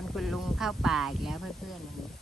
วนคุณลุงเข้าป่าอีกแล้วเพื่อนๆวันนี้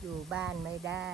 อยู่บ้านไม่ได้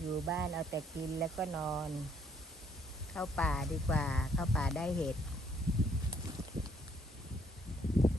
อยู่บ้านเอาแต่กินแล้วก็นอน เข้าป่าดีกว่า เข้าป่าได้เห็ด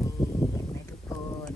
นี่เห็นไหมทุกคน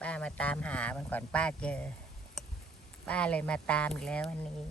ป้ามาตามหามันก่อนป้าเจอ ป้าเลยมาตามอีกแล้ววันนี้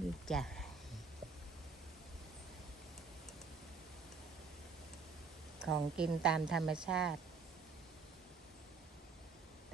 นี่จ้ะของกินตามธรรมชาติ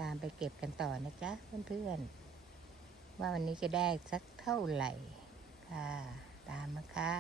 ตามไปเก็บกันต่อนะจ๊ะเพื่อนๆ ว่าวันนี้จะได้สักเท่าไหร่ ค่ะ ตามมาค่ะ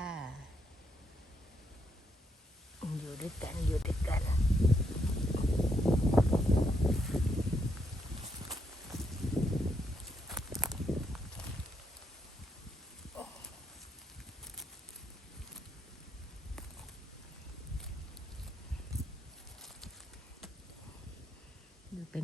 อยู่ด้วยกันอยู่ด้วยกัน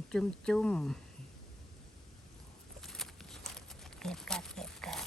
ดูเป็นจุ้มจุ้มๆเก็บกัดเก็บกัด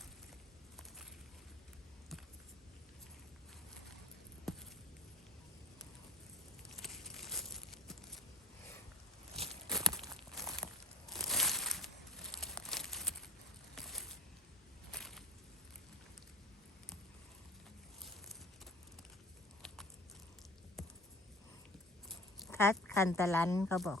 คัสคันตะลันเขาบอก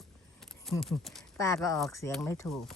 ป้าก็ออกเสียงไม่ถูก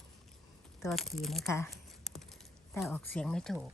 ตัวทีนะคะ ถ้าออกเสียงไม่ถูก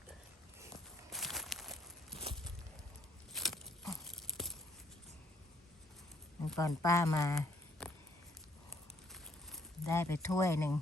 ก่อนป้ามา ได้ไปถ้วยหนึ่ง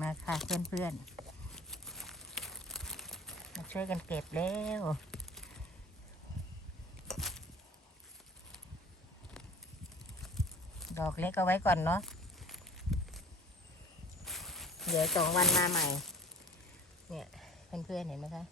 มาค่ะเพื่อนๆ มาช่วยกันเก็บแล้วดอกเล็กเอาไว้ก่อนเนาะ เดี๋ยวสองวันมาใหม่ เนี่ยเพื่อนๆเห็นไหมคะ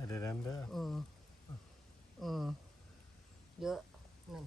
Är det den där? อืมอืมเยอะหนึ่ง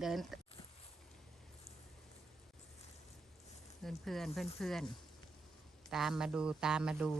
เดิน เพื่อนเพื่อนเพื่อนเพื่อนตามมาดูตามมาดู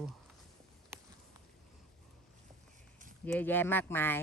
เยอะแยะมากมาย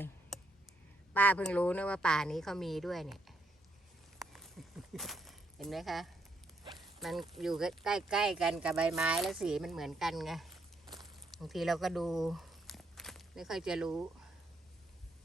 ป้าเพิ่งรู้นะว่าป่านี้เขามีด้วยเนี่ย เห็นไหมคะ มันอยู่ใกล้ ๆ กันกับใบไม้แล้วสีมันเหมือนกันไงบางทีเราก็ดู ไม่ค่อยจะรู้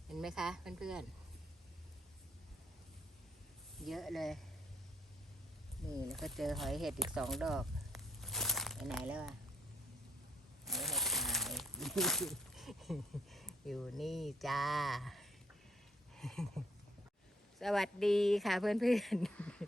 เห็นไหมคะเพื่อนๆเยอะเลย นี่แล้วก็เจอหอยเห็ดอีกสองดอกไปไหนแล้วอะหอยเห็ดหาย อยู่นี่จ้า สวัสดีค่ะเพื่อน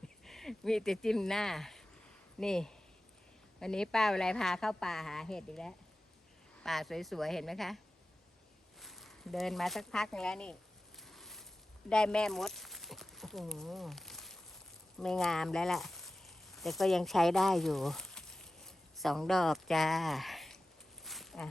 ๆมีแต่จิ้มหน้า นี่ วันนี้ป้าอะไรพาเข้าป่าหาเห็ดอีกแล้ว ป่าสวยๆเห็นไหมคะ เดินมาสักพักแล้วนี่ ได้แม่มดอื้อหือไม่งามแล้วล่ะ แต่ก็ยังใช้ได้อยู่สองดอกจ้าอะ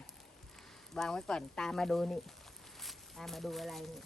วางไว้ก่อนตามมาดูนี่ ตามมาดูอะไรนี่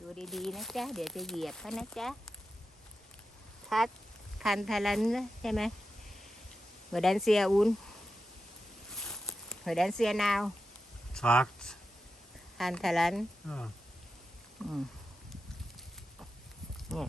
ดูดีๆนะจ๊ะ เดี๋ยวจะเหยียบเขานะจ๊ะคัดคันทารันนะใช่ไหมเวอร์แดนเซียอุน Hồi đến xưa nào Tack. Hành thà lấn Ja. เนี่ย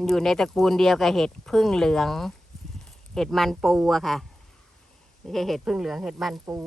มันอยู่ในตระกูลเดียวกับเห็ดพึ่งเหลือง เห็ดมันปูอะค่ะไม่ใช่เห็ดพึ่งเหลืองเห็ดมันปู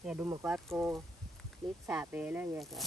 เนี่ยดูหมกวัดโกลิสาเปแล้วเนี่ยจ้ะ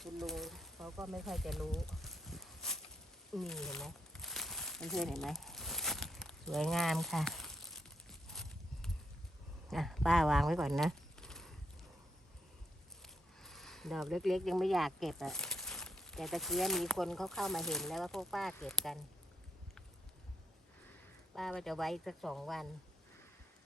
คุณลุงเขาก็ไม่ค่อยจะรู้นี่เห็นไหมเพื่อนเห็นไหมสวยงามค่ะอะป้าวางไว้ก่อนนะ ดอกเล็กๆ ยังไม่อยากเก็บอะ แต่ตะเกียมีคนเขาเข้ามาเห็นแล้วว่าพวกป้าเก็บกัน ป้าว่าจะไว้สักสองวัน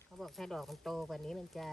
เขาบอกถ้าดอกมันโตกว่านี้มันจะ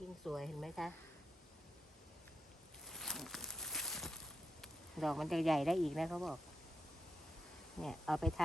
ยิ่งสวยเห็นไหมคะ ดอกมันจะใหญ่ได้อีกนะเขาบอก เนี่ย เอาไปท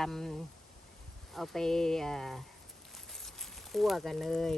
ำเอาไปอ่าคั่วกันเลย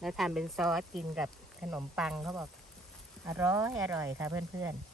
แล้วทำเป็นซอสกินกับขนมปังเขาบอก อร่อยอร่อยค่ะเพื่อนๆ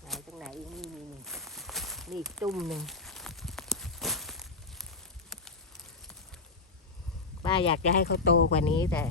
ไหนตรงไหนอีกนี่นี่นี่นี่อีกตุ้มหนึ่งป้าอยากจะให้เขาโตกว่านี้แต่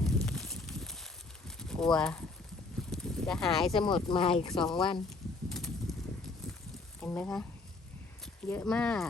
กลัว จะหายสมดมาอีกสองวัน เห็นไหมคะ เยอะมาก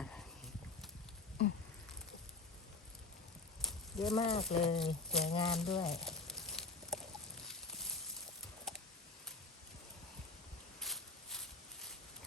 เยอะมากเลย สวยงามด้วย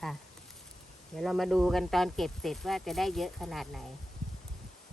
ค่ะ เดี๋ยวเรามาดูกันตอนเก็บเสร็จว่าจะได้เยอะขนาดไหน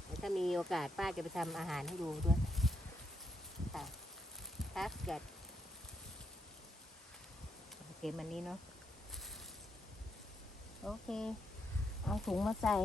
เดี๋ยวถ้ามีโอกาสป้าจะไปทำอาหารให้ดูด้วย ค่ะทักกัดโอเคมันนี้เนาะ โอเค เอาถุงมาใส่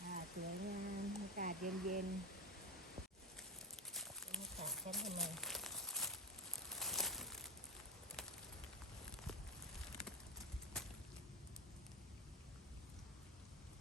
อ่าสวยงามอากาศ เย็นเย็นๆบรรยากาศฉันทำไม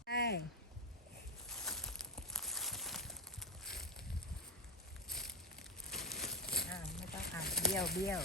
ใช่อ่าไม่ต้องอ่านเบี้ยวเบี้ยว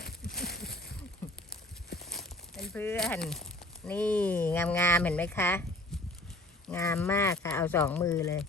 เพื่อนๆนี่งามๆเห็นไหมคะ งามมากค่ะ เอาสองมือเลย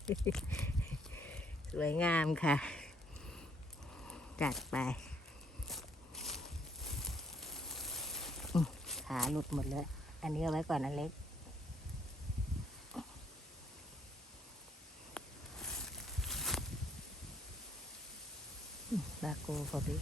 สวยงามค่ะ จัดไปอื้อขาหลุดหมดเลย อันนี้เอาไว้ก่อนอันเล็กอื้อบาโกพอดี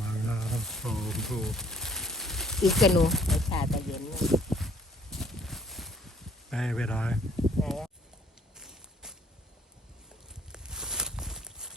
มาลาโอ้โหอีกกระนูไปชาแต่เย็นเไปไม่ได้อะ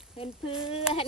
เพื่อนเพื่อน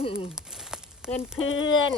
เพื่อนเพื่อน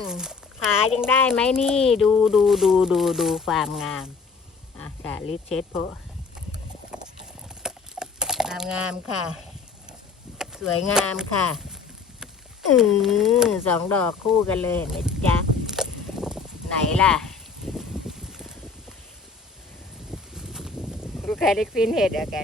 ขายังได้ไหมนี่ดูดูดูดูดูความงามอะสาลิดเช็ดโพงามงามค่ะ สวยงามค่ะอือสองดอกคู่กันเลยนะจ๊ะไหนล่ะ ลูกใครได้ฟินเห็ดอะแก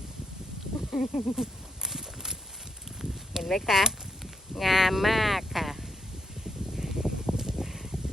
เห็นไหมคะ งามมากค่ะ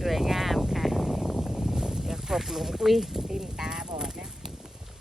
สวยงามค่ะ เดี๋ยวกบหลุมอุ้ยทิมตาบอดนะ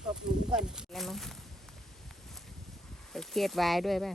กบหลุมก่อนแล้วมั้งจะเครียดไว้ด้วยป่ะ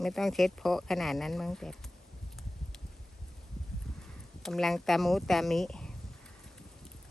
ไม่ต้องเช็ดโพะขนาดนั้นมั้งแต่กำลังตามูตามิ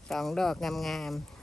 สองดอกงามๆ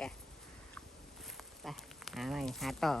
จ้ะไป หาใหม่หาต่อ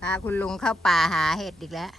พาคุณลุงเข้าป่าหาเห็ดอีกแล้ว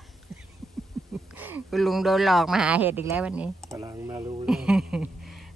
คุณลุงโดนหลอกมาหาเห็ดอีกแล้ววันนี้กำลังมารู้เรื่อง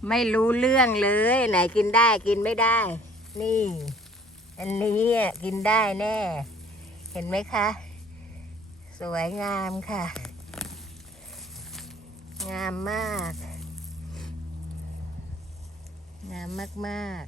ไม่รู้เรื่องเลย ไหนกินได้กินไม่ได้ นี่ อันนี้อะกินได้แน่ เห็นไหมคะ สวยงามค่ะ งามมาก งามมาก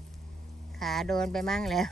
ๆ ขาโดนไปมั่งแล้ว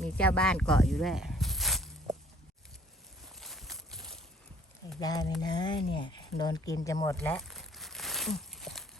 มีเจ้าบ้านเกาะอยู่ด้วยได้ไหมนะเนี่ย โดนกินจะหมดแล้ว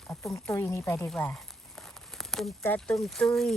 เอาตุ้มตุ้ยนี่ไปดีกว่า ตุ้มตาตุ้มตุ้ย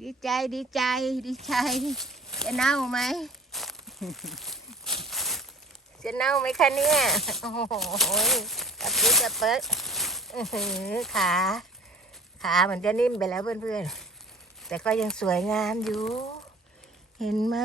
ดีใจดีใจดีใจ จะเน่าไหม จะเน่าไหมคะเนี่ย โอ้โหกระปุกกระเปิกอื้อหือขา ขาเหมือนจะนิ่มไปแล้วเพื่อนๆ แต่ก็ยังสวยงามอยู่ เห็นไหม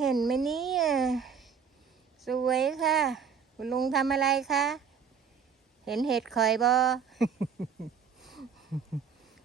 เห็นไหมเนี่ย สวยค่ะ คุณลุงทำอะไรคะ เห็นเห็ดคอยบอ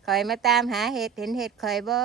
คอยมาตามหาเห็ด เห็นเห็ดคอยบอ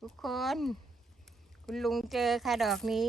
ทุกคน คุณลุงเจอค่ะดอกนี้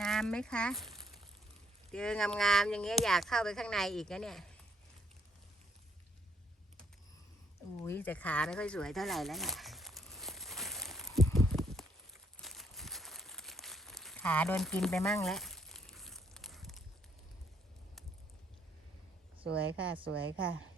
งามไหมคะเจองามๆอย่างเงี้ยอยากเข้าไปข้างในอีกนะเนี่ยอุ้ยแต่ขาไม่ค่อยสวยเท่าไหร่แล้วน่ะขาโดนกินไปมั่งแล้ว สวยค่ะ สวยค่ะ